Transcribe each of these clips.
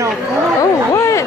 off. Oh, what?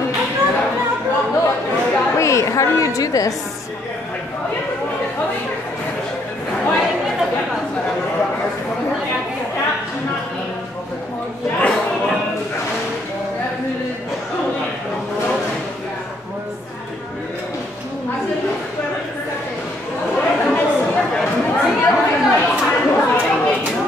Wait, how do you do this?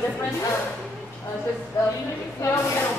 different, uh, uh, 'cause, uh,